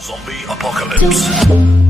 Zombie Apocalypse.